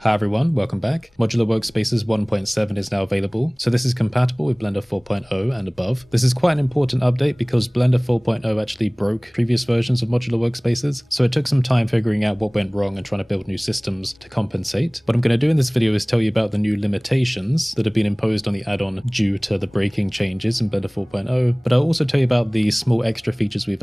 Hi everyone, welcome back. Modular Workspaces 1.7 is now available, so this is compatible with Blender 4.0 and above. This is quite an important update because Blender 4.0 actually broke previous versions of Modular Workspaces, so it took some time figuring out what went wrong and trying to build new systems to compensate. What I'm going to do in this video is tell you about the new limitations that have been imposed on the add-on due to the breaking changes in Blender 4.0, but I'll also tell you about the small extra features we've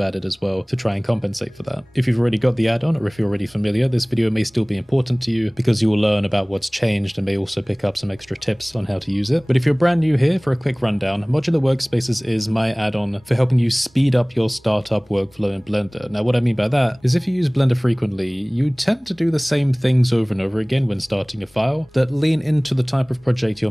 added as well to try and compensate for that. If you've already got the add-on or if you're already familiar, this video may still be important to you because you will learn about what's changed and may also pick up some extra tips on how to use it. But if you're brand new here for a quick rundown, Modular Workspaces is my add-on for helping you speed up your startup workflow in Blender. Now what I mean by that is if you use Blender frequently, you tend to do the same things over and over again when starting a file that lean into the type of project you're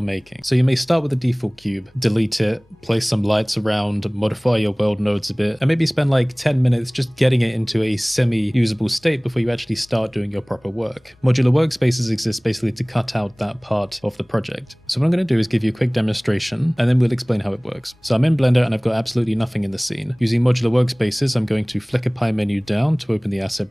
making. So you may start with a default cube, delete it, place some lights around, modify your world nodes a bit, and maybe spend like 10 minutes just getting it into a semi-usable state before you actually start doing your proper work. Modular Workspaces exist basically basically to cut out that part of the project. So what I'm going to do is give you a quick demonstration and then we'll explain how it works. So I'm in Blender and I've got absolutely nothing in the scene. Using modular workspaces, I'm going to flick a pie menu down to open the asset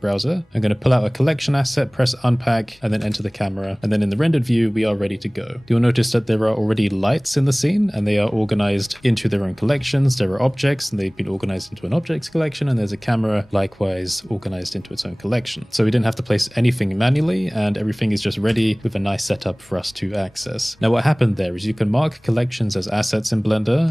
browser. I'm going to pull out a collection asset, press unpack, and then enter the camera. And then in the rendered view, we are ready to go. You'll notice that there are already lights in the scene and they are organized into their own collections. There are objects and they've been organized into an objects collection and there's a camera likewise organized into its own collection. So we didn't have to place anything manually and everything is just ready with a nice setup for us to access. Now what happened there is you can mark collections as assets in Blender,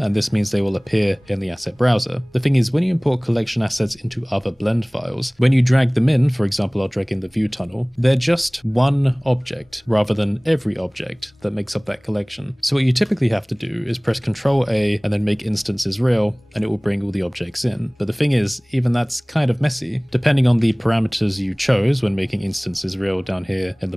and this means they will appear in the asset browser. The thing is, when you import collection assets into other blend files, when you drag them in, for example, I'll drag in the view tunnel, they're just one object rather than every object that makes up that collection. So what you typically have to do is press Control A and then make instances real, and it will bring all the objects in. But the thing is, even that's kind of messy. Depending on the parameters you chose when making instances real down here in the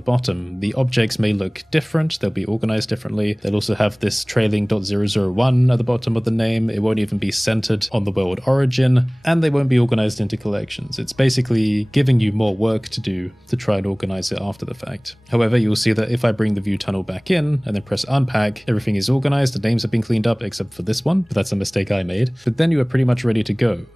bottom, the objects may look different, they'll be organized differently. They'll also have this trailing .001 at the bottom of the name. It won't even be centered on the world origin, and they won't be organized into collections. It's basically giving you more work to do to try and organize it after the fact. However, you'll see that if I bring the view tunnel back in and then press unpack, everything is organized, the names have been cleaned up except for this one, but that's a mistake I made. But then you are pretty much ready to go.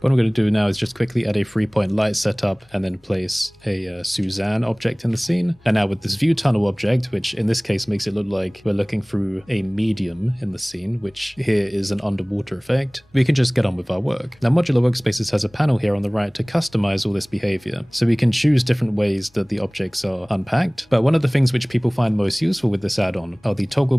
What I'm going to do now is just quickly add a three point light setup and then place a uh, Suzanne object in the scene. And now with this view tunnel object, which in this case makes it look like we're looking through a medium in the scene, which here is an underwater effect, we can just get on with our work. Now Modular Workspaces has a panel here on the right to customize all this behavior, so we can choose different ways that the objects are unpacked, but one of the things which people find most useful with this add-on are the toggle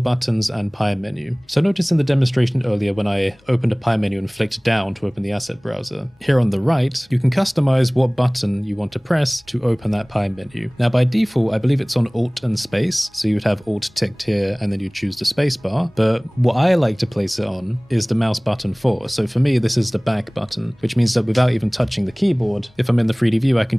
buttons and pie menu. So notice in the demonstration earlier when I opened a pie menu and flicked down to open the asset browser. Here on the right, you can customize what button you want to press to open that pie menu. Now by default, I believe it's on Alt and space, so you would have Alt ticked here and then you choose the spacebar. But what I like to place it on is the mouse button 4. So for me, this is the back button, which means that without even touching the keyboard, if I'm in the 3D view, I can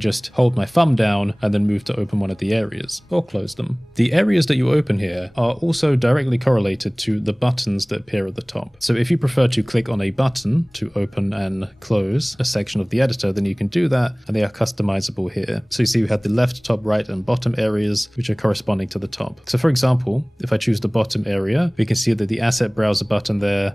just hold my thumb down and then move to open one of the areas or close them. The areas that you open here are also directly correlated to the buttons that appear at the top. So if you prefer to click on a button to open and close a section of the editor, then you can do that and they are customizable here. So you see we have the left, top, right, and bottom areas, which are corresponding to the top. So for example, if I choose the bottom area, we can see that the asset browser button there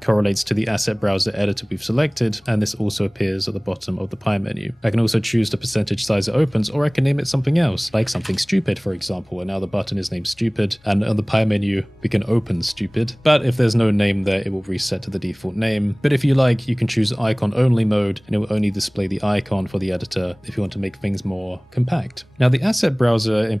correlates to the asset browser editor we've selected, and this also appears at the bottom of the pie menu. I can also choose the percentage size it opens, or I can name it something else, like something stupid, for example, and now the button is named stupid, and on the pie menu, we can open stupid. But if there's no name there, it will reset to the default name. But if you like, you can choose icon only mode, and it will only display the icon for the editor if you want to make things more compact. Now the asset browser in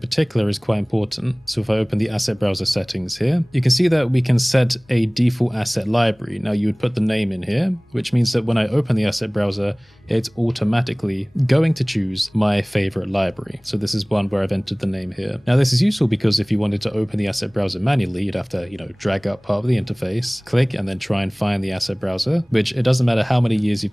particular is quite important. So if I open the asset browser settings here, you can see that we can set a default asset library. Now you would put the name in here, which means that when I open the asset browser, it's automatically going to choose my favorite library. So this is one where I've entered the name here. Now this is useful because if you wanted to open the asset browser manually, you'd have to, you know, drag up part of the interface, click, and then try and find the asset browser, which it doesn't matter how many years you've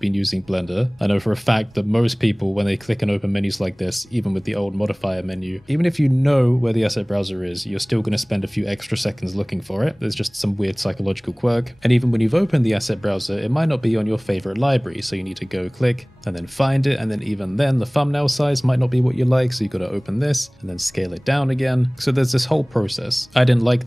been using Blender. I know for a fact that most people, when they click and open menus like this, even with the old modifier menu, even if you know where the asset browser is, you're still going to spend a few extra seconds looking for it. There's just some weird psychological quirk. And even when you've opened the asset browser, it might not be on your favorite library. So you need to go click and then find it. And then even then the thumbnail size might not be what you like. So you've got to open this and then scale it down again. So there's this whole process. I didn't like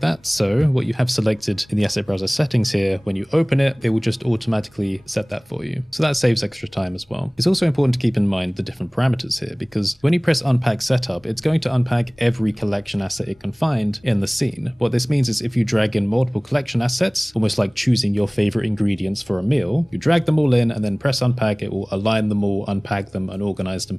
that. So what you have selected in the asset browser settings here, when you open it, it will just automatically set that for you. So that saves extra time as well. It's also important to keep in mind the different parameters here because when you press unpack setup, it's going to unpack every collection collection asset it can find in the scene. What this means is if you drag in multiple collection assets, almost like choosing your favorite ingredients for a meal, you drag them all in and then press unpack, it will align them all, unpack them, and organize them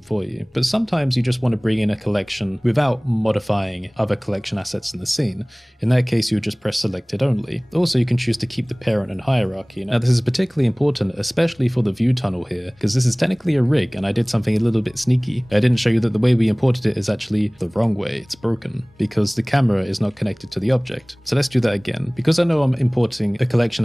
for you. But sometimes you just want to bring in a collection without modifying other collection assets in the scene. In that case, you would just press selected only. Also, you can choose to keep the parent and hierarchy. Now, this is particularly important, especially for the view tunnel here, because this is technically a rig and I did something a little bit sneaky. I didn't show you that the way we imported it is actually the wrong way. It's broken because the camera is not connected to the object. So let's do that again. Because I know I'm importing a collection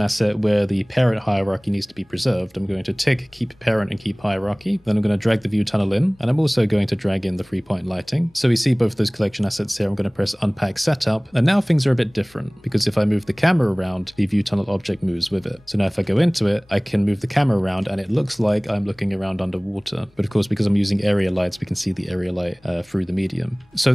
asset where the parent hierarchy needs to be preserved, I'm going to tick keep parent and keep hierarchy. Then I'm going to drag the view tunnel in and I'm also going to drag in the three point lighting. So we see both those collection assets here. I'm going to press unpack setup and now things are a bit different because if I move the camera around, the view tunnel object moves with it. So now if I go into it, I can move the camera around and it looks like I'm looking around underwater. But of course, because I'm using area lights, we can see the area light uh, through the medium. So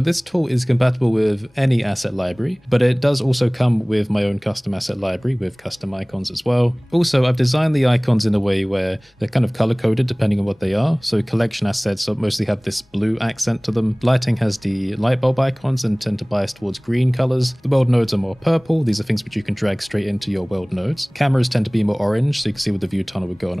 this tool is compatible with any asset library, but it does also come with my own custom asset library with custom icons as well. Also, I've designed the icons in a way where they're kind of color coded depending on what they are. So collection assets mostly have this blue accent to them. Lighting has the light bulb icons and tend to bias towards green colors. The world nodes are more purple. These are things which you can drag straight into your world nodes. Cameras tend to be more orange, so you can see with the view tunnel would go an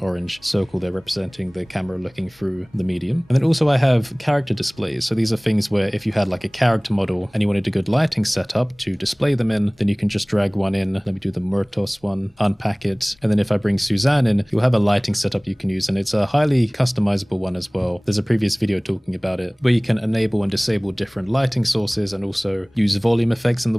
orange circle there representing the camera looking through the medium. And then also I have character displays. So these are things where if you had like a character model and you wanted a good lighting setup to display them in, then you can just drag one in. Let me do the Murtos one, unpack it. And then if I bring Suzanne in, you'll have a lighting setup you can use. And it's a highly customizable one as well. There's a previous video talking about it where you can enable and disable different lighting sources and also use volume effects in the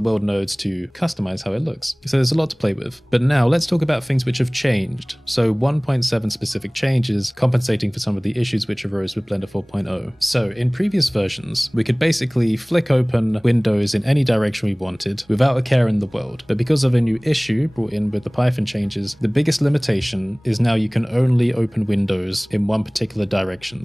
world nodes to customize how it looks. So there's a lot to play with. But now let's talk about things which have changed. So 1.7 specific changes compensating for some of the issues which arose with Blender 4.0. So in previous versions, we could basically flick open windows in any direction we wanted without a care in the world. But because of a new issue brought in with the Python changes, the biggest limitation is now you can only open windows in one particular direction,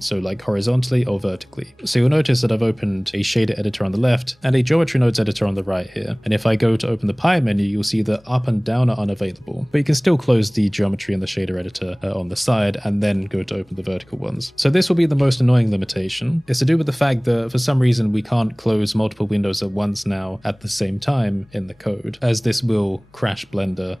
so like horizontally or vertically. So you'll notice that I've opened a shader editor on the left and a geometry nodes editor on the right here. And if I go to open the pie menu, you'll see that up and down are unavailable, but you can still close the geometry and the shader editor uh, on the side and then go to open the vertical ones. So this will be the most annoying limitation. It's to do with the fact that for some reason we can't close multiple windows at once now at the same time in the code, as this will crash Blender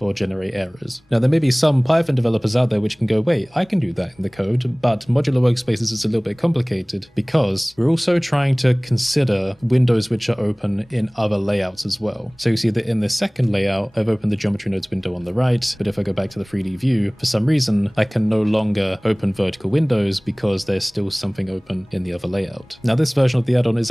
or generate errors. Now there may be some Python developers out there which can go, wait, I can do that in the code, but modular workspaces is a little bit complicated because we're also trying to consider windows which are open in other layouts as well. So you see that in the second layout, I've opened the geometry nodes window on the right, but if I go back to the 3D view, for some reason, I can no longer open vertical windows because there's still something open in the other layout. Now this version of the add-on is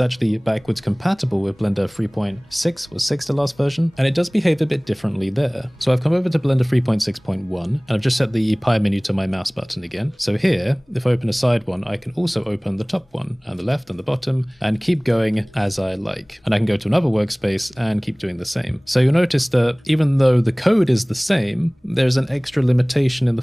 actually backwards compatible with Blender 3.6 was 6 the last version, and it does behave a bit differently there. So I've come over to Blender 3.6.1, and I've just set the pie menu to my mouse button again. So here, if I open a side one, I can also open the top one, and the left and the bottom, and keep going as I like. And I can go to another workspace and keep doing the same. So you'll notice that even though the code is the same, there's an extra limitation in the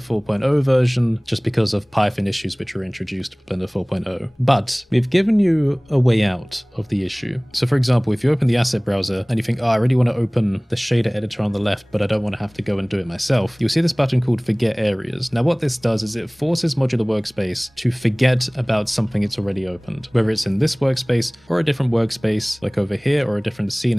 4.0 version just because of Python issues which were introduced with Blender 4.0. But we've given you a way out of the issue. So for example, if you open the asset browser and you think, oh, I really want to open the shader editor on the left, but I don't want to have to go and do it myself, you'll see this button called forget areas. Now what this does is it forces modular workspace to forget about something it's already opened, whether it's in this workspace or a different workspace like over here or a different scene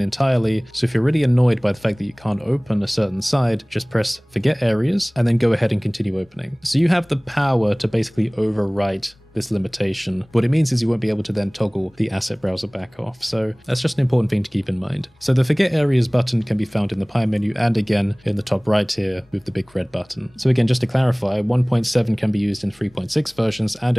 entirely. So if you're really annoyed by the fact that you can't open a certain side, just press forget areas and then go ahead and continue opening. So you have the power to basically overwrite this limitation. What it means is you won't be able to then toggle the asset browser back off. So that's just an important thing to keep in mind. So the forget areas button can be found in the pie menu and again in the top right here with the big red button. So again, just to clarify, 1.7 can be used in 3.6 versions and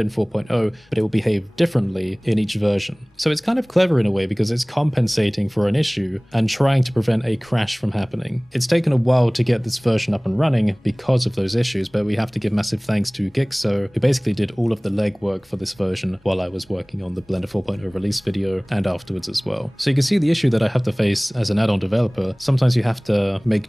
in 4.0, but it will behave differently in each version. So it's kind of clever in a way because it's compensating for an issue and trying to prevent a crash from happening. It's taken a while to get this version up and running because of those issues, but we have to give massive thanks to Gixo, who basically did all of the legwork work for this version while I was working on the Blender 4.0 release video and afterwards as well. So you can see the issue that I have to face as an add-on developer. Sometimes you have to make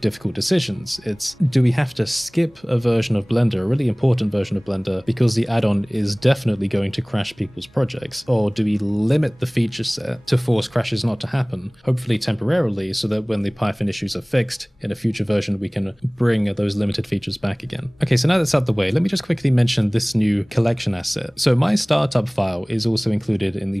difficult decisions. It's do we have to skip a version of Blender, a really important version of Blender, because the add-on is definitely going to crash people's projects? Or do we limit the feature set to force crashes not to happen, hopefully temporarily, so that when the Python issues are fixed in a future version, we can bring those limited features back again. Okay, so now that's out the way, let me just quickly mention this new collection asset. So So my startup file is also included in the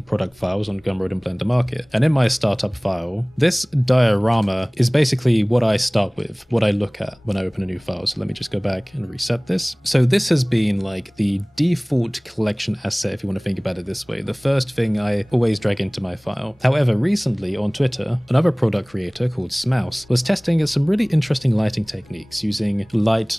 product files on Gumroad and Blender Market. And in my startup file, this diorama is basically what I start with, what I look at when I open a new file. So let me just go back and reset this. So this has been like the default collection asset, if you want to think about it this way. The first thing I always drag into my file. However, recently on Twitter, another product creator called Smouse was testing some really interesting lighting techniques using light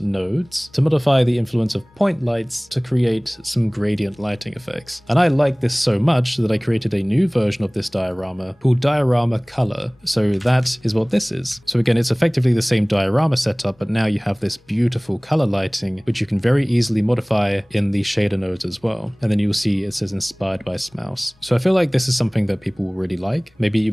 nodes to modify the influence of point lights to create some gradient lighting effects. And I like this so much that I created a new version of this diorama called Diorama Color. So that is what this is. So again, it's effectively the same diorama setup, but now you have this beautiful color lighting, which you can very easily modify in the shader nodes as well. And then you'll see it says inspired by Smouse. So I feel like this is something that people will really like. Maybe you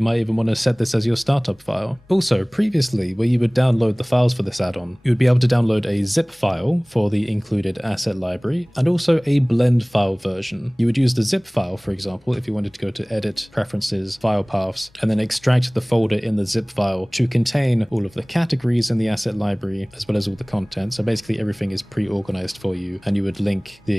might even want to set this as your startup file. Also, previously, where you would download the files for this add-on, you would be able to download a zip file for the included asset library and also a blend file version. You would use the zip file, for example, if you wanted to go to edit, preferences, file paths, and then extract the folder in the zip file to contain all of the categories in the asset library as well as all the content. So basically everything is pre-organized for you and you would link the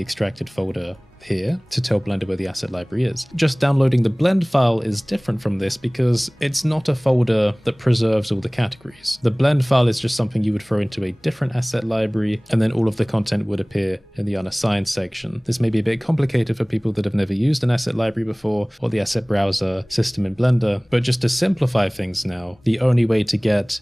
extracted folder here to tell Blender where the asset library is. Just downloading the blend file is different from this because it's not a folder that preserves all the categories. The blend file is just something you would throw into a different asset library and then all of the content would appear in the unassigned section. This may be a bit complicated for people that have never used an asset library before or the asset browser system in Blender, but just to simplify things now, the only way to get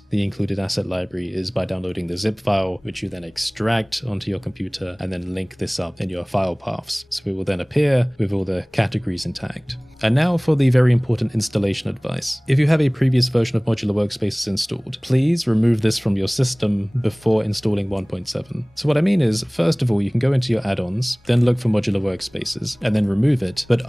the included asset library is by downloading the zip file, which you then extract onto your computer and then link this up in your file paths. So it will then appear with all the categories intact. And now for the very important installation advice. If you have a previous version of Modular Workspaces installed, please remove this from your system before installing 1.7. So what I mean is, first of all, you can go into your add-ons, then look for Modular Workspaces, and then remove it. But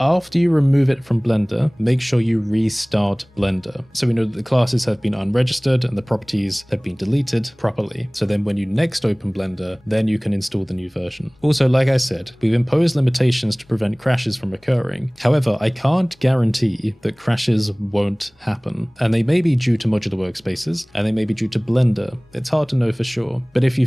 after you remove it from Blender, make sure you restart Blender. So we know that the classes have been unregistered and the properties have been deleted properly. So then when you next open Blender, then you can install the new version. Also, like I said, we've imposed limitations to prevent crashes from occurring. However, I can't can't guarantee that crashes won't happen, and they may be due to modular workspaces, and they may be due to Blender. It's hard to know for sure. But if you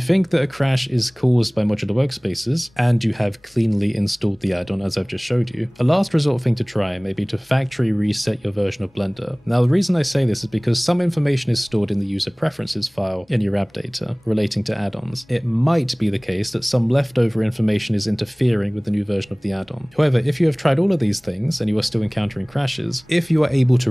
think that a crash is caused by modular workspaces, and you have cleanly installed the add-on as I've just showed you, a last resort thing to try may be to factory reset your version of Blender. Now the reason I say this is because some information is stored in the user preferences file in your app data relating to add-ons. It might be the case that some leftover information is interfering with the new version of the add-on. However, if you have tried all of these things and you are still encountering crashes. If you are able to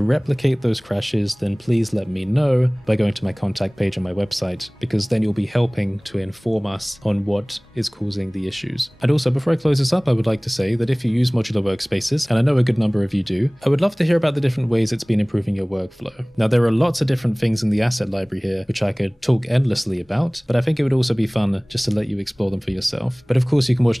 replicate those crashes, then please let me know by going to my contact page on my website, because then you'll be helping to inform us on what is causing the issues. And also, before I close this up, I would like to say that if you use modular workspaces, and I know a good number of you do, I would love to hear about the different ways it's been improving your workflow. Now, there are lots of different things in the asset library here, which I could talk endlessly about, but I think it would also be fun just to let you explore them for yourself. But of course, you can watch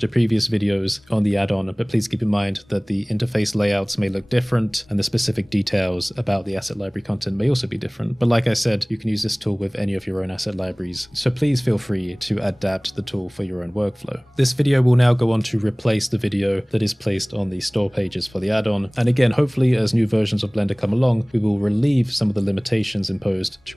the previous videos on the add-on, but please keep in mind that the interface layouts may look different and the specific details about the asset library content may also be different. But like I said, you can use this tool with any of your own asset libraries, so please feel free to adapt the tool for your own workflow. This video will now go on to replace the video that is placed on the store pages for the add-on. And again, hopefully as new versions of Blender come along, we will relieve some of the limitations imposed to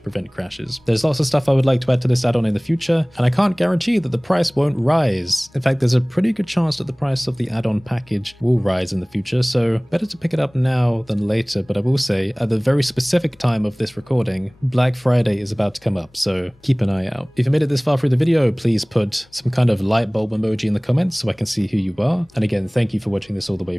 prevent crashes. There's lots of stuff I would like to add to this add-on in the future, and I can't guarantee that the price won't rise. In fact, there's a pretty good chance that the price of the add-on package will rise in the future, so better to pick it up now than later, but I will say at the very specific time of this recording, Black Friday is about to come up, so keep an eye out. If you made it this far through the video, please put some kind of light bulb emoji in the comments so I can see who you are. And again, thank you for watching this all the way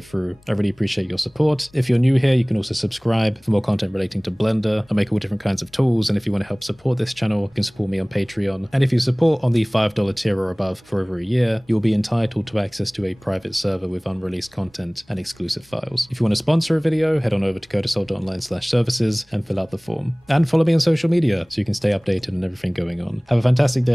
through. I really appreciate your support. If you're new here, you can also subscribe for more content relating to Blender. I make all different kinds of tools, and if you want to help support this channel, you can support me on Patreon. And if you support on the $5 tier or above for over a year, you'll be entitled to access to a private server with unreleased content and exclusive files. If you want to sponsor a video, head on over to curtisholt.online slash services and fill out the form. And follow me on social media so you can stay updated on everything going on. Have a fantastic day,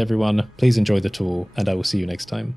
everyone. Please enjoy the tool, and I will see you next time.